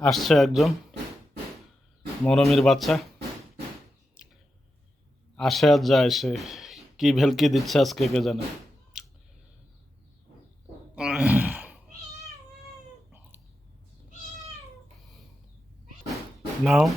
আসছে একজন মরমের বাচ্চা। আসে আর যায় সে। কি ভেলকি দিচ্ছে আজকে কে জানে। নাও।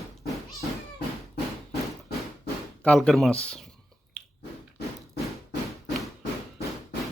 কালকের মাছ।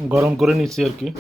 গরম করে নিচ্ছি আর কি।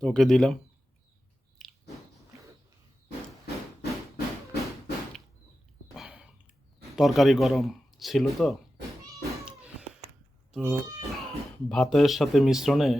তোকে দিলাম। তরকারি গরম ছিল তো। তো ভাতের সাথে মিশ্রণে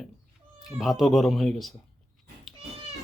ভাতও গরম হয়ে গেছে।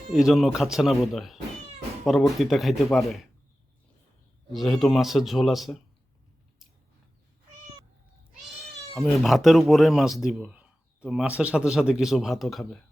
এই জন্য খাচ্ছে না বোধ হয় পরবর্তীতে খাইতে পারে। যেহেতু মাছের ঝোল আছে। আমি ভাতের উপরে মাছ দিব। তো মাছের সাথে সাথে কিছু ভাতও খাবে।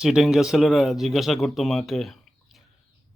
চিটেঙ্গা ছেলেরা জিজ্ঞাসা করতো মাকে,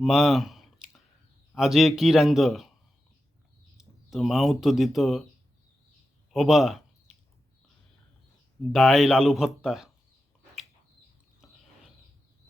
মা আজকে কি রান্ধ? তো মা উত্তর দিত, ওবা, ডাইল আলু ভত্তা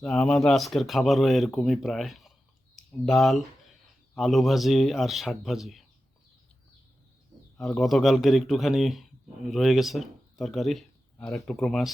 তা আমাদের আজকের খাবারও এরকমই প্রায়, ডাল, আলু ভাজি আর শাক ভাজি। আর গতকালকের একটুখানি রয়ে গেছে তরকারি আর একটু মাছ।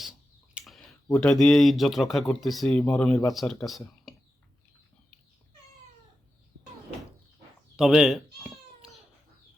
ওটা দিয়ে ইজ্জত রক্ষা করতেছি মরমের বাচ্চার কাছে। তবে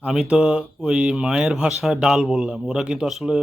আমি তো ওই মায়ের ভাষায় ডাল বললাম। ওরা কিন্তু আসলে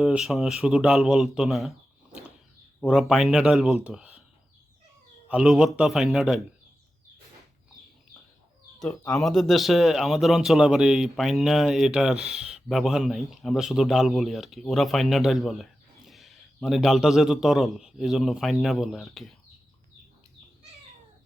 শুধু ডাল বলতো না, ওরা পাইন্না ডাল বলতো। আলু ভর্তা ফাইন্না ডাল। তো আমাদের দেশে, আমাদের অঞ্চলে আবার এই পাইন্না এটার ব্যবহার নাই। আমরা শুধু ডাল বলি আর কি। ওরা ফাইন্না ডাল বলে। মানে ডালটা যেহেতু তরল এই জন্য ফাইন্না বলে আর কি।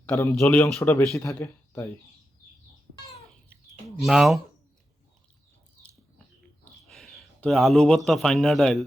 কারণ জলি অংশটা বেশি থাকে, তাই। নাও। তো আলু ভর্তা ফাইন্না ডাইল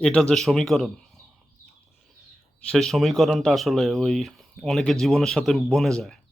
এটা যে সমীকরণ, সেই সমীকরণটা আসলে ওই অনেকের জীবনের সাথে বনে যায়।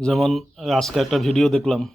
যেমন, আজকে একটা ভিডিও দেখলাম।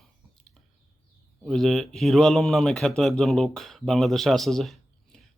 ওই যে হিরো আলম নামে খ্যাত একজন লোক বাংলাদেশে আছে যে,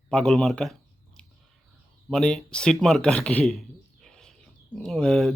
পাগল মার্কা। মানে সিট মার্কা আর কি।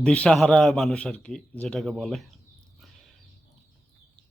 দিশাহারা মানুষ আর কি, যেটাকে বলে।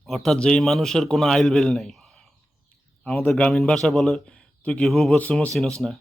অর্থাৎ যেই মানুষের কোনো আইল বেল নেই। আমাদের গ্রামীণ ভাষায় বলে, তুই কি হু বৎসুমো চিনস না?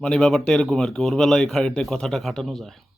মানে ব্যাপারটা এরকম আর কি, ওর বেলায় খাইটে কথাটা খাটানো যায়।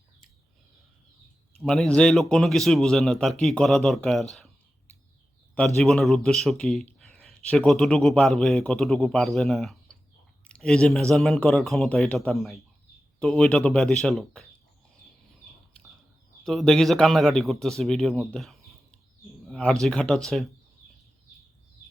মানে যেই লোক কোনো কিছুই বুঝে না, তার কি করা দরকার? তার জীবনের উদ্দেশ্য কি? সে কতটুকু পারবে কতটুকু পারবে না? এই যে মেজারমেন্ট করার ক্ষমতা, এটা তার নাই। তো ওইটা তো ব্যাধিসা লোক। তো দেখি যে কান্নাকাটি করতেছে ভিডিওর মধ্যে। আরজি খাটাচ্ছে।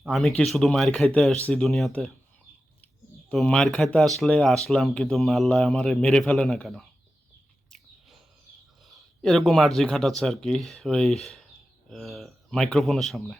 আমি কি শুধু মায়ের খাইতে আসছি দুনিয়াতে? তো মায়ের খাইতে আসলে আসলাম, কিন্তু আল্লাহ আমারে মেরে ফেলে না কেন? এরকম আর্জি খাটাচ্ছে আর কি ওই মাইক্রোফোনের সামনে।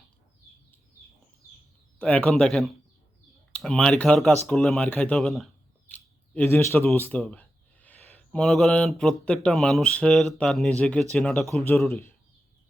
তো এখন দেখেন, মার খাওয়ার কাজ করলে মার খাইতে হবে না? এই জিনিসটা তো বুঝতে হবে। মনে করেন প্রত্যেকটা মানুষের তার নিজেকে চেনাটা খুব জরুরি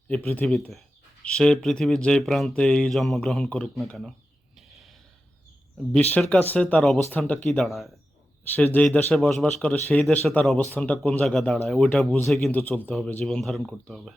এই পৃথিবীতে। সে পৃথিবীর যে প্রান্তে এই জন্মগ্রহণ করুক না কেন, বিশ্বের কাছে তার অবস্থানটা কি দাঁড়ায়? সে যেই দেশে বসবাস করে, সেই দেশে তার অবস্থানটা কোন জায়গায় দাঁড়ায়, ওইটা বুঝে কিন্তু চলতে হবে, জীবন ধারণ করতে হবে।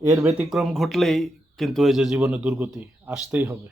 এর ব্যতিক্রম ঘটলেই কিন্তু এই যে জীবনে দুর্গতি আসতেই হবে।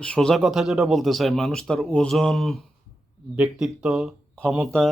সোজা কথা যেটা বলতে চাই, মানুষ তার ওজন, ব্যক্তিত্ব, ক্ষমতা,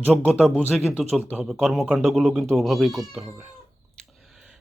যোগ্যতা বুঝে কিন্তু চলতে হবে, কর্মকাণ্ডগুলো কিন্তু ওভাবেই করতে হবে।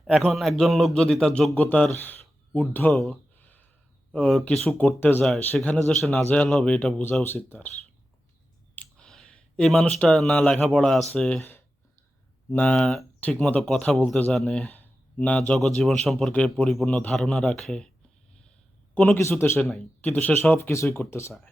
এখন একজন লোক যদি তার যোগ্যতার ঊর্ধ্ব কিছু করতে যায়, সেখানে যে সে নাজেহাল হবে, এটা বোঝা উচিত তার। এই মানুষটা না লেখাপড়া আছে, না ঠিকমতো কথা বলতে জানে, না জগৎ জীবন সম্পর্কে পরিপূর্ণ ধারণা রাখে, কোনো কিছুতে সে নাই, কিন্তু সে সব কিছুই করতে চায়।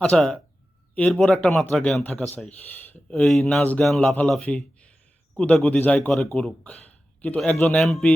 আচ্ছা এরপর একটা মাত্রা জ্ঞান থাকা চাই। এই নাচ গান, লাফালাফি, কুদাকুদি যাই করে করুক, কিন্তু একজন এমপি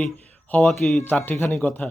হওয়া কি চারটিখানি কথা?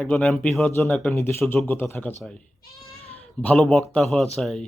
একজন এমপি হওয়ার জন্য একটা নির্দিষ্ট যোগ্যতা থাকা চাই। ভালো বক্তা হওয়া চাই।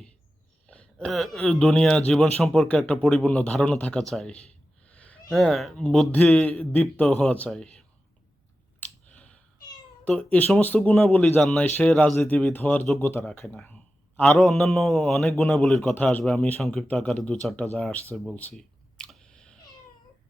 দুনিয়া জীবন সম্পর্কে একটা পরিপূর্ণ ধারণা থাকা চাই। হ্যাঁ বুদ্ধি দীপ্ত হওয়া চাই। তো এ সমস্ত গুণাবলী যার নাই, সে রাজনীতিবিদ হওয়ার যোগ্যতা রাখে না। আরও অন্যান্য অনেক গুণাবলীর কথা আসবে, আমি সংক্ষিপ্ত আকারে দু চারটা যা আসছে বলছি।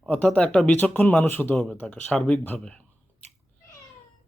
অর্থাৎ একটা বিচক্ষণ মানুষ হতে হবে তাকে, সার্বিকভাবে।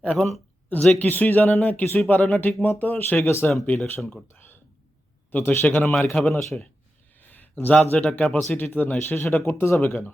এখন যে কিছুই জানে না, কিছুই পারে না ঠিক মতো, সে গেছে এমপি ইলেকশন করতে। তো তো সেখানে মার খাবে না সে। যার যেটা ক্যাপাসিটিতে নাই, সে সেটা করতে যাবে কেন?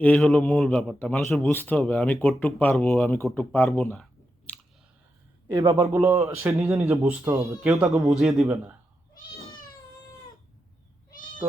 এই হলো মূল ব্যাপারটা। মানুষের বুঝতে হবে, আমি কটুক পারব, আমি কটুক পারব না। এই ব্যাপারগুলো সে নিজে নিজে বুঝতে হবে, কেউ তাকে বুঝিয়ে দিবে না। তো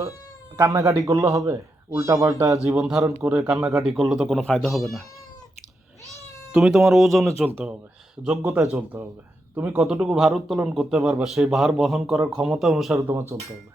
কান্নাকাটি করলে হবে, উল্টাপাল্টা জীবন ধারণ করে কান্নাকাটি করলে তো কোনো ফায়দা হবে না। তুমি তোমার ওজনে চলতে হবে, যোগ্যতায় চলতে হবে। তুমি কতটুকু ভার উত্তোলন করতে পারবে, সেই ভার বহন করার ক্ষমতা অনুসারে তোমার চলতে হবে।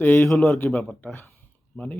তো এই হলো আর কি ব্যাপারটা। মানে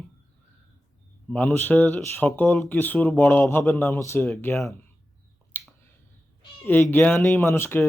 মানুষের সকল কিছুর বড় অভাবের নাম হচ্ছে জ্ঞান। এই জ্ঞানই মানুষকে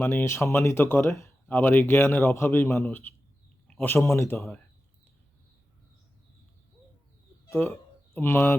মানে সম্মানিত করে, আবার এই জ্ঞানের অভাবেই মানুষ অসম্মানিত হয়। তো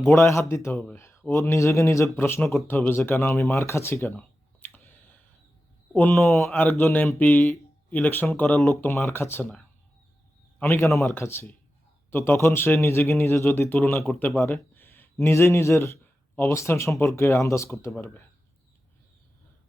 গোড়ায় হাত দিতে হবে। ওর নিজেকে নিজে প্রশ্ন করতে হবে যে কেন আমি মার খাচ্ছি কেন? অন্য আরেকজন এমপি ইলেকশন করার লোক তো মার খাচ্ছে না। আমি কেন মার খাচ্ছি? তো তখন সে নিজেকে নিজে যদি তুলনা করতে পারে, নিজেই নিজের অবস্থান সম্পর্কে আন্দাজ করতে পারবে।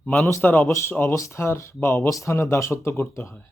মানুষ তার অবস- অবস্থার বা অবস্থানের দাসত্ব করতে হয়।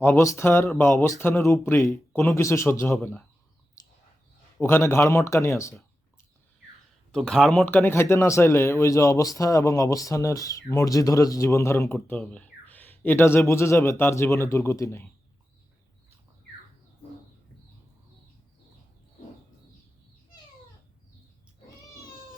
অবস্থার বা অবস্থানের উপরই কোনো কিছু সহ্য হবে না। ওখানে ঘাড় মটকানি আছে। তো ঘাড় মটকানি খাইতে না চাইলে ওই যে অবস্থা এবং অবস্থানের মর্জি ধরে জীবন ধারণ করতে হবে। এটা যে বুঝে যাবে, তার জীবনে দুর্গতি নেই।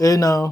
এই নাও।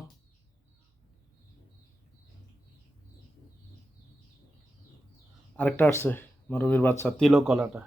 আরেকটা আসছে মরবির বাচ্চা তিলো কলাটা।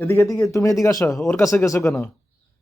এদিকে এদিকে, তুমি এদিকে আসো, ওর কাছে গেছো কেন?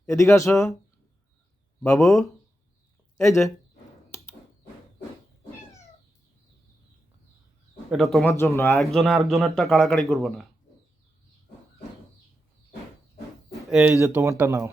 এদিকে আসো। বাবু, এই যে। এটা তোমার জন্য, একজনে আরেকজনেরটা কাড়াকাড়ি করব না। এই যে তোমারটা নাও।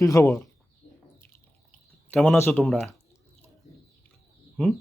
কি খবর? কেমন আছো তোমরা? হুম?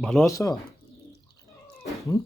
ভালো আছো? হুম?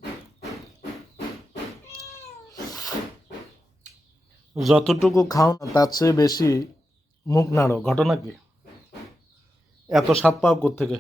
যতটুকু খাও না, তার চেয়ে বেশি মুখ নাড়ো। ঘটনা কি? এত সাপ পাও থেকে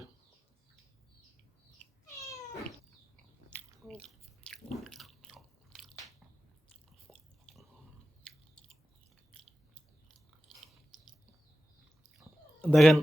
দেখেন,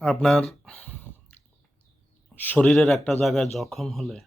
আপনার শরীরের একটা জায়গায় জখম হলে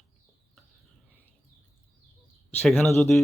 সেখানে যদি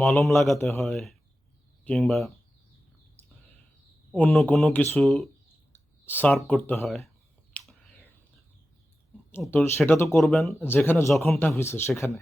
মলম লাগাতে হয় কিংবা অন্য কোনো কিছু সার্ভ করতে হয়, তো সেটা তো করবেন যেখানে জখমটা হয়েছে সেখানে।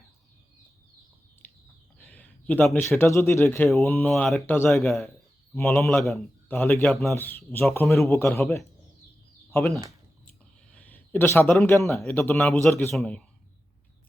কিন্তু আপনি সেটা যদি রেখে অন্য আরেকটা জায়গায় মলম লাগান তাহলে কি আপনার জখমের উপকার হবে? হবে না। এটা সাধারণ জ্ঞান না, এটা তো না বোঝার কিছু নেই।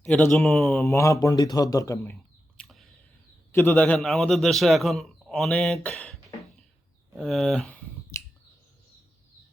এটার জন্য মহাপণ্ডিত হওয়ার দরকার নেই। কিন্তু দেখেন, আমাদের দেশে এখন অনেক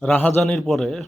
রাহাজানির পরে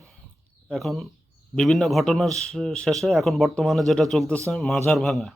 এখন বিভিন্ন ঘটনার শেষে এখন বর্তমানে যেটা চলতেছে মাঝার ভাঙা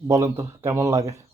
বলেন তো, কেমন লাগে?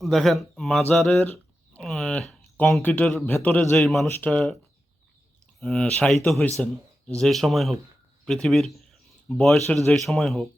দেখেন, মাজারের কংক্রিটের ভেতরে যেই মানুষটা শায়িত হয়েছেন যে সময় হোক, পৃথিবীর বয়সের যে সময় হোক,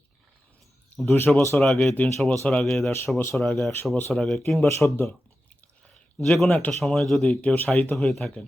দুইশো বছর আগে, তিনশো বছর আগে, দেড়শো বছর আগে, একশো বছর আগে, কিংবা সদ্য, যে কোনো একটা সময় যদি কেউ শায়িত হয়ে থাকেন,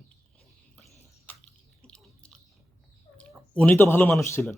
উনি তো ভালো মানুষ ছিলেন।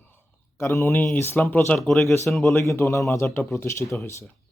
কারণ উনি ইসলাম প্রচার করে গেছেন বলে কিন্তু ওনার মাজারটা প্রতিষ্ঠিত হয়েছে।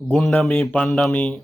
গুন্ডামি পান্ডামি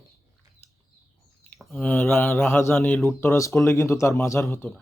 রাহাজানি, লুটতরাজ করলে কিন্তু তার মাজার হতো না।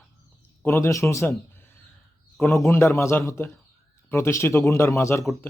কোনোদিন শুনছেন? কোনো গুন্ডার মাজার হতে, প্রতিষ্ঠিত গুন্ডার মাজার করতে?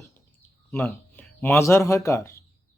না। মাজার হয় কার?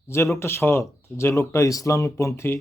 যে লোকটা সৎ, যে লোকটা ইসলামীপন্থী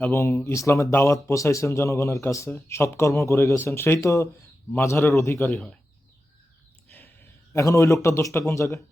এবং ইসলামের দাওয়াত পৌঁছাইছেন জনগণের কাছে, সৎকর্ম করে গেছেন, সেই তো মাজারের অধিকারী হয়। এখন ওই লোকটার দোষটা কোন জায়গায়?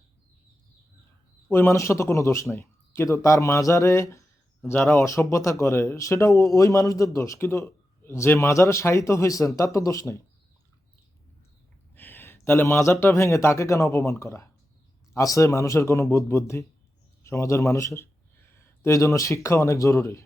ওই মানুষটা তো কোনো দোষ নাই। কিন্তু তার মাজারে যারা অসভ্যতা করে সেটা ওই মানুষদের দোষ। কিন্তু যে মাজারে শায়িত হয়েছেন তার তো দোষ নেই। তাহলে মাজারটা ভেঙে তাকে কেন অপমান করা? আছে মানুষের কোনো বোধ বুদ্ধি? সমাজের মানুষের? তো এই জন্য শিক্ষা অনেক জরুরি।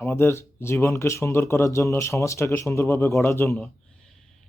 আমাদের জীবনকে সুন্দর করার জন্য, সমাজটাকে সুন্দরভাবে গড়ার জন্য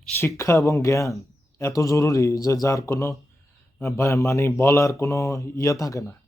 শিক্ষা এবং জ্ঞান এত জরুরি যে যার কোনো মানে বলার কোনো ইয়ে থাকে না।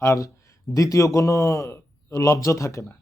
আর দ্বিতীয় কোনো লজ্জা থাকে না।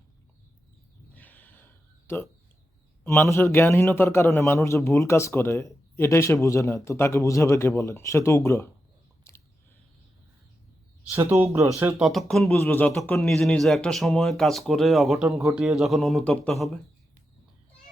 তো মানুষের জ্ঞানহীনতার কারণে মানুষ যে ভুল কাজ করে, এটাই সে বুঝে না। তো তাকে বুঝাবে কে বলেন? সে তো উগ্র। সে তো উগ্র। সে ততক্ষণ বুঝবে যতক্ষণ নিজে নিজে একটা সময় কাজ করে অঘটন ঘটিয়ে যখন অনুতপ্ত হবে।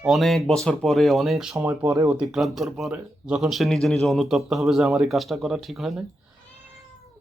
অনেক বছর পরে, অনেক সময় পরে, অতিক্রান্তর পরে, যখন সে নিজে নিজে অনুতপ্ত হবে যে আমার এই কাজটা করা ঠিক হয় নাই।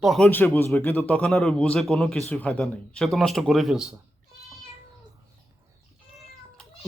তখন সে বুঝবে, কিন্তু তখন আর ওই বুঝে কোনো কিছুই ফায়দা নেই। সে তো নষ্ট করে ফেলছে।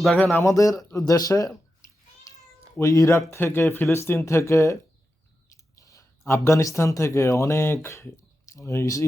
দেখেন, আমাদের দেশে ওই ইরাক থেকে, ফিলিস্তিন থেকে, আফগানিস্তান থেকে অনেক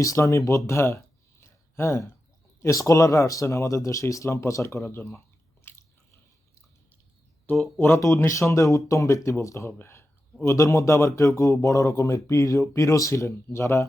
ইসলামী বোদ্ধা হ্যাঁ স্কলাররা আসছেন আমাদের দেশে ইসলাম প্রচার করার জন্য। তো ওরা তো নিঃসন্দেহে উত্তম ব্যক্তি বলতে হবে। ওদের মধ্যে আবার কেউ কেউ বড় রকমের পীর, পীরও ছিলেন, যারা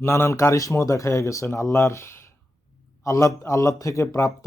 নানান কারিশ্মাও দেখাইয়া গেছেন। আল্লাহর, আল্লাহ আল্লাহ থেকে প্রাপ্ত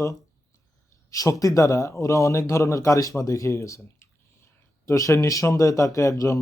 শক্তির দ্বারা ওরা অনেক ধরনের কারিশ্মা দেখিয়ে গেছেন। তো সে নিঃসন্দেহে তাকে একজন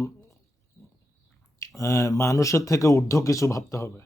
মানুষের থেকে ঊর্ধ্ব কিছু ভাবতে হবে।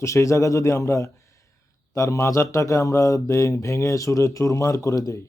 তো সেই জায়গায় যদি আমরা তার মাজারটাকে আমরা ভেঙে চুরে চুরমার করে দেই,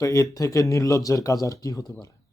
তো এর থেকে নির্লজ্জের কাজ আর কি হতে পারে?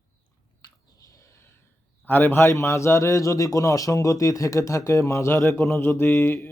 আরে ভাই, মাজারে যদি কোনো অসঙ্গতি থেকে থাকে, মাজারে কোনো যদি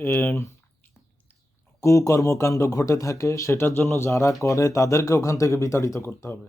কুকর্মকাণ্ড ঘটে থাকে, সেটার জন্য যারা করে, তাদেরকে ওখান থেকে বিতাড়িত করতে হবে।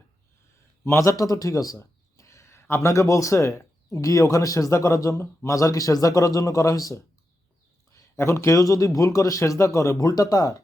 মাজারটা তো ঠিক আছে। আপনাকে বলছে গিয়ে ওখানে সেজদা করার জন্য। মাজার কি সেজদা করার জন্য করা হয়েছে? এখন কেউ যদি ভুল করে সেজদা করে, ভুলটা তার।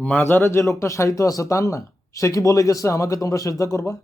মাজারে যে লোকটা সাহিত্য আছে তার না। সে কি বলে গেছে, আমাকে তোমরা সেজদা করবা?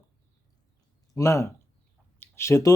না। সে তো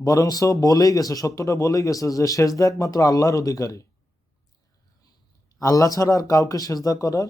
বরংস বলেই গেছে, সত্যটা বলেই গেছে যে সেজদা একমাত্র আল্লাহর অধিকারী। আল্লাহ ছাড়া আর কাউকে সেজদা করার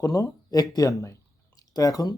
কোনো এখতিয়ার নাই। তো এখন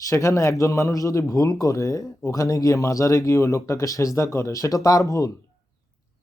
সেখানে একজন মানুষ যদি ভুল করে, ওখানে গিয়ে মাজারে গিয়ে ওই লোকটাকে সেজদা করে, সেটা তার ভুল।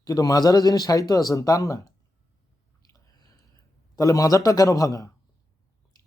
কিন্তু মাজারে যিনি সাহিত্য আছেন, তার না। তাহলে মাজারটা কেন ভাঙা?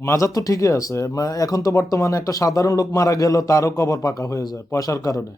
মাজার তো ঠিকই আছে এখন তো বর্তমানে একটা সাধারণ লোক মারা গেল, তারও কবর পাকা হয়ে যায়, পয়সার কারণে।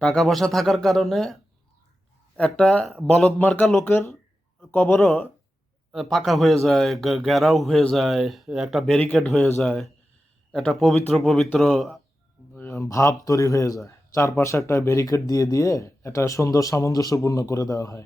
টাকা পয়সা থাকার কারণে একটা বলদ মার্কা লোকের কবরও পাকা হয়ে যায় ঘেরাও হয়ে যায়, একটা ব্যারিকেড হয়ে যায়, একটা পবিত্র পবিত্র ভাব তৈরি হয়ে যায়। চারপাশে একটা ব্যারিকেড দিয়ে দিয়ে একটা সুন্দর সামঞ্জস্যপূর্ণ করে দেওয়া হয়।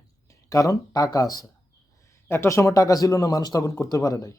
কারণ টাকা আছে। একটা সময় টাকা ছিল না, মানুষ তখন করতে পারে নাই।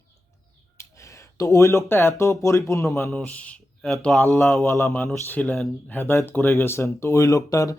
তো ওই লোকটা এত পরিপূর্ণ মানুষ এত আল্লাহওয়ালা মানুষ ছিলেন, হেদায়েত করে গেছেন, তো ওই লোকটার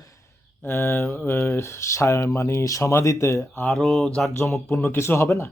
মানে সমাধিতে আরও জাঁকজমকপূর্ণ কিছু হবে না?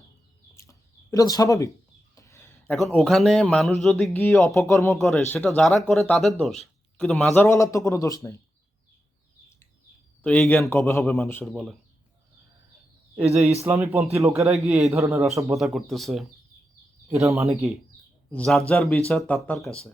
এটা তো স্বাভাবিক। এখন ওখানে মানুষ যদি গিয়ে অপকর্ম করে, সেটা যারা করে তাদের দোষ, কিন্তু মাজারওয়ালার তো কোনো দোষ নেই। তো এই জ্ঞান কবে হবে মানুষের বলেন? এই যে ইসলামীপন্থী লোকেরা গিয়ে এই ধরনের অসভ্যতা করতেছে, এটার মানে কি? যার যার বিচার, তার তার কাছে।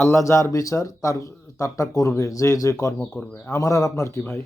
আল্লাহ যার বিচার, তার, তারটা করবে, যে যে কর্ম করবে। আমার আর আপনার কি ভাই?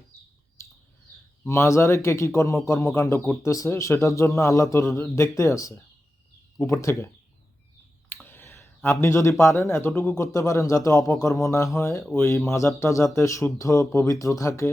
মাজারে কে কী কর্ম, কর্মকাণ্ড করতেছে, সেটার জন্য আল্লাহ তোর দেখতে আছে, উপর থেকে। আপনি যদি পারেন, এতটুকু করতে পারেন যাতে অপকর্ম না হয়, ওই মাজারটা যাতে শুদ্ধ, পবিত্র থাকে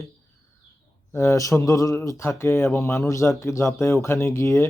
সুন্দর থাকে এবং মানুষ যাতে ওখানে গিয়ে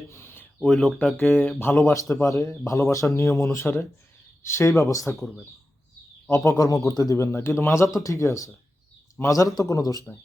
ওই লোকটাকে ভালোবাসতে পারে, ভালোবাসার নিয়ম অনুসারে সেই ব্যবস্থা করবেন। অপকর্ম করতে দিবেন না। কিন্তু মাজার তো ঠিকই আছে। মাজারের তো কোনো দোষ নাই।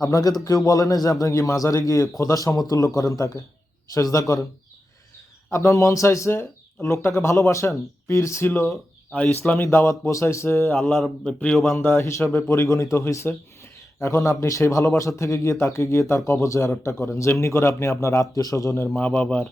আপনাকে তো কেউ বলে না যে আপনি গিয়ে মাজারে গিয়ে খোদার সমতুল্য করেন তাকে, সেজদা করেন। আপনার মন চাইছে, লোকটাকে ভালোবাসেন, পীর ছিল, আর ইসলামিক দাওয়াত পৌঁছাইছে, আল্লাহর প্রিয় বান্দা হিসাবে পরিগণিত হয়েছে এখন আপনি সেই ভালোবাসা থেকে গিয়ে তাকে গিয়ে তার কবর জিয়ারতটা করেন। যেমনি করে আপনি আপনার আত্মীয় স্বজনের মা বাবার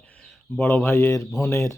বড় ভাইয়ের, বোনের,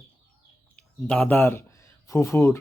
দাদার, ফুফুর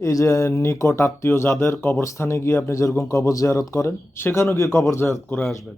এই যে নিকট আত্মীয় যাদের কবরস্থানে গিয়ে আপনি যেরকম কবর জিয়ারত করেন, সেখানেও গিয়ে কবর জিয়ারত করে আসবেন।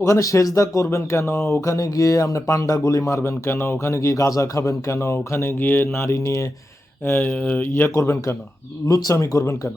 ওখানে সেজদা করবেন কেন? ওখানে গিয়ে আপনি পান্ডা গুলি মারবেন কেন? ওখানে গিয়ে গাঁজা খাবেন কেন? ওখানে গিয়ে নারী নিয়ে ইয়ে করবেন কেন? লুচ্ছামি করবেন কেন?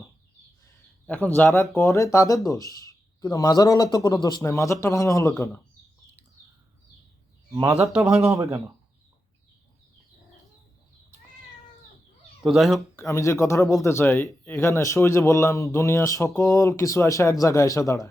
এখন যারা করে তাদের দোষ, কিন্তু মাজারওয়ালার তো কোনো দোষ নেই। মাজারটা ভাঙা হলো কেন? মাজারটা ভাঙা হবে কেন? তো যাই হোক, আমি যে কথাটা বলতে চাই, এখানে সই যে বললাম, দুনিয়া সকল কিছু আসা এক জায়গায় এসে দাঁড়ায়।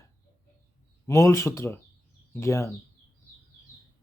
মূল সূত্র, জ্ঞান।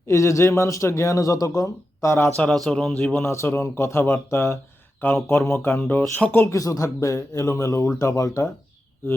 এই যে যে মানুষটা জ্ঞানে যত কম, তার আচার আচরণ, জীবন আচরণ, কথাবার্তা, কার- কর্মকাণ্ড, সকল কিছু থাকবে এলোমেলো, উল্টাপাল্টা,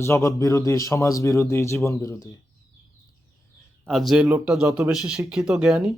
জগৎ বিরোধী, সমাজ বিরোধী, জীবন বিরোধী। আর যে লোকটা যত বেশি শিক্ষিত জ্ঞানী,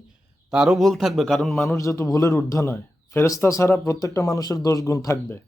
তারও ভুল থাকবে, কারণ মানুষ যেহেতু ভুলের ঊর্ধ্ব নয় ফেরেস্তা ছাড়া প্রত্যেকটা মানুষের দোষ গুণ থাকবে।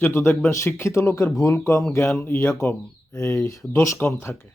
কিন্তু দেখবেন শিক্ষিত লোকের ভুল কম, জ্ঞান ইয়া কম, এই দোষ কম থাকে।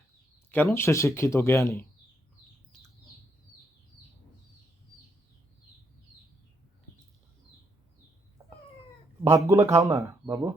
কেন? সে শিক্ষিত জ্ঞানী। ভাতগুলো খাও না, বাবু?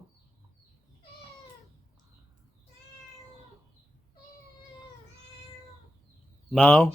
নাও।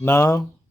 নাও।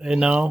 এই নাও।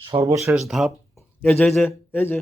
সর্বশেষ ধাপ। এই যে এই যে এই যে।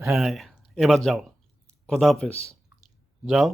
হ্যাঁ এবার যাও। খোদা হাফেজ। যাও।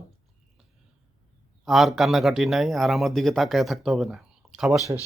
আর কান্নাকাটি নাই, আর আমার দিকে তাকায় থাকতে হবে না। খাবার শেষ।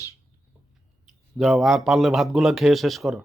যাও, আর পারলে ভাতগুলো খেয়ে শেষ করো।